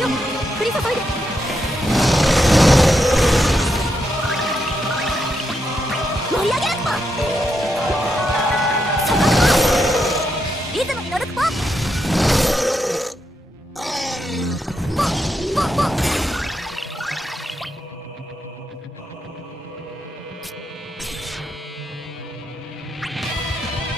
よ。降り注いで。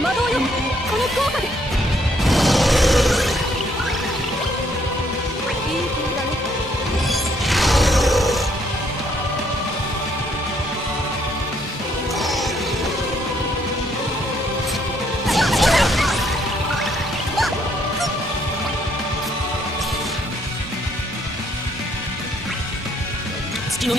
魔導よこの効果で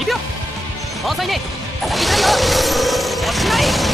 2秒遅いね痛いよ!おしまい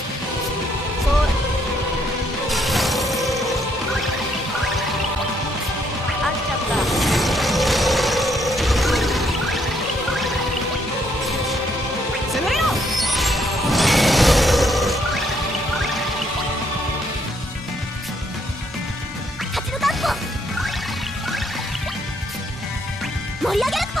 盛り上げるっぽ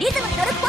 リズムに乗るっぽ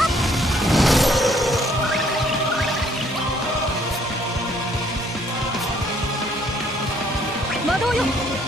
魔導よ。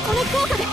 この効果で。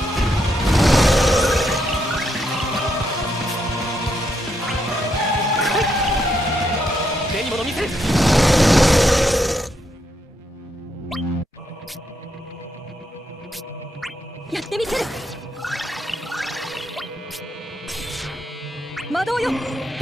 目にもの見せるやってみせる。波動よ降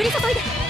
り注いで。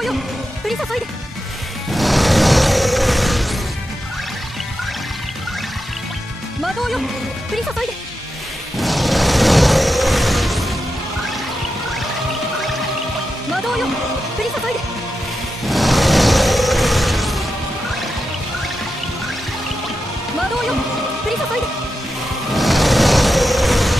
うよ。降り注いで。魔導よ。降り注いで。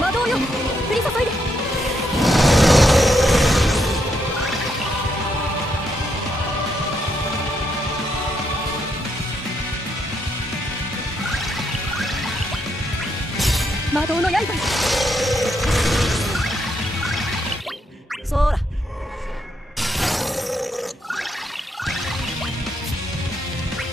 魔導よ。降り注いで。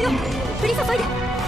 よ。降り注いで。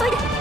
多一点。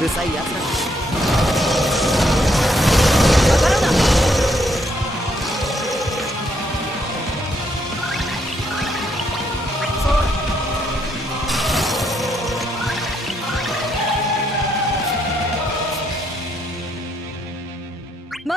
るさいら。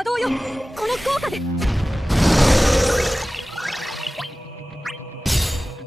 だよこの効果で。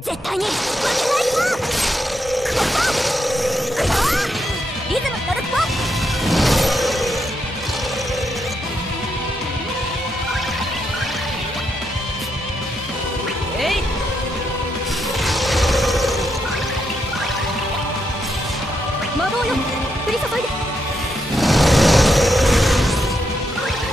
絶対に負けないぞ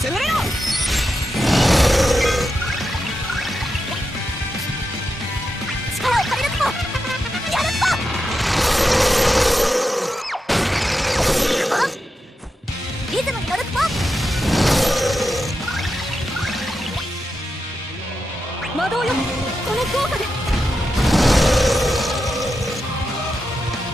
¡Celebremos!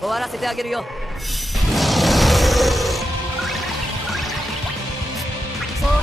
終わらせてあげるよ。そうだ。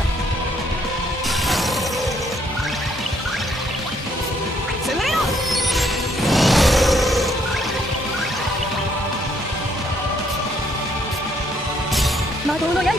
潰れろ魔導の刃。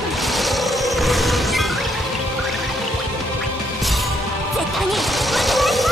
絶対に。負けないぞ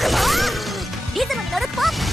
クモリズムに乗るポえ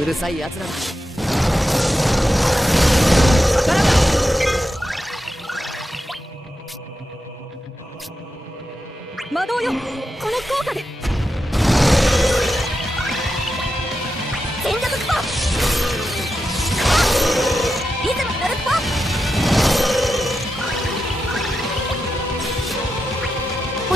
うるさい奴らだ。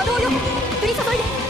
魔導よ降り注いで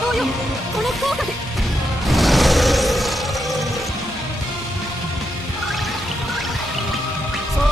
魔導よこの効果で。そう。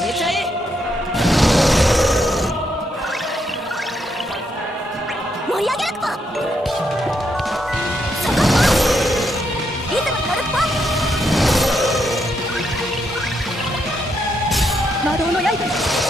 だ寝ちゃえ。盛り上げるポそこポリズムに乗るポ魔導の刃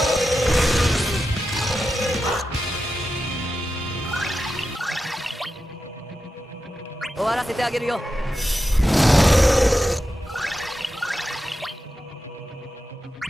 らせてあげるよ。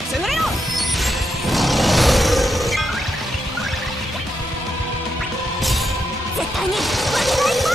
潰れろ絶対に負けないポ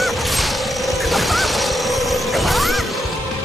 クモポクモ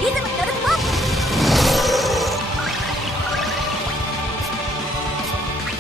リズムに乗るポ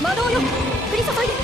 魔導よ。降り注いで。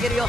あげるよ。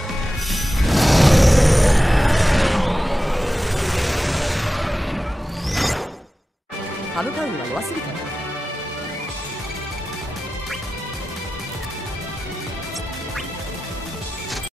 歯向かうには弱すぎたな